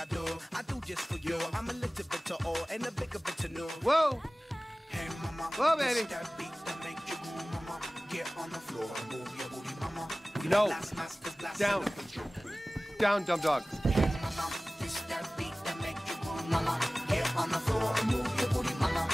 I do, I do just for you. I'm a little bit to old and a bigger bit to new. Whoa! Hey mama, Whoa, baby. that beat that make you move, mama. Get on the floor, move your booty, mama. We No. blast masters, blast Down. in the control. Down, dumb dog. Hey mama, this that beat that make you move, mama. Get on the floor, move your booty, mama.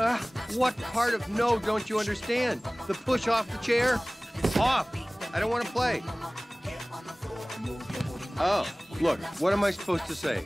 Ah, what part of no don't you understand? The push off the chair? Off. I don't want to play. Oh, look, what am I supposed to say?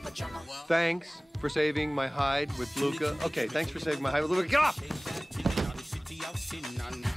Thanks for saving my hide with Luca. Okay, thanks for saving my hide with Luca. Get off!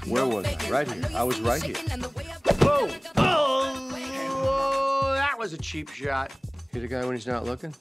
Where was I? Right here. I was right here. Whoa! Oh, that was a cheap shot. Hit a guy when he's not looking?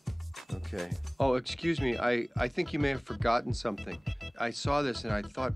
Okay. Oh, excuse me. I, I think you may have forgotten something. I saw this and I thought,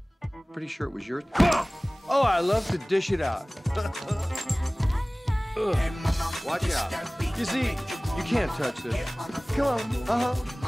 pretty sure it was yours. Oh, I love to dish it out. Watch out. You see, you can't touch this. Come on. Uh huh.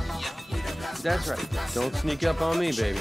That's right. Don't sneak up on me, baby.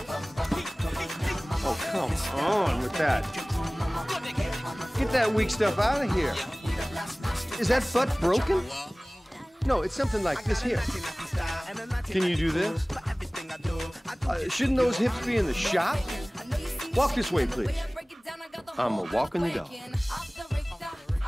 Oh, come on with that. Get that weak stuff out of here. Is that butt broken? No, it's something like this here. Can you do this? Uh, shouldn't those hips be in the shop? Walk this way, please. I'm a walking the dog.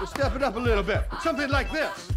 Step it up a little bit. Something like this.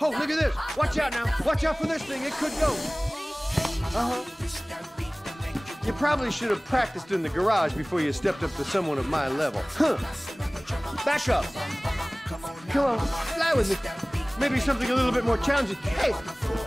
Oh, look at this. Watch out now. Watch out for this thing. It could go. Uh-huh. You probably should have practiced in the garage before you stepped up to someone of my level. Huh. Back up. Come on, fly with me. Maybe something a little bit more challenging. Hey,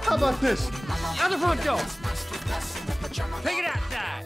how about this? Out the front door. Take it outside.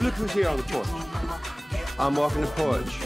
Look who's here on the porch. I'm walking the porch.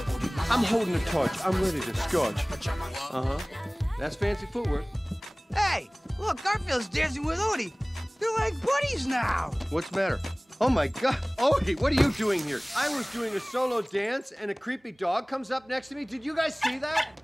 I'm holding the torch. I'm ready to scorch. Uh-huh. That's fancy footwork. Hey, look, Garfield's dancing with Odie. They're like buddies now. What's the matter? Oh my god. Odie, what are you doing here? I was doing a solo dance and a creepy dog comes up next to me. Did you guys see that?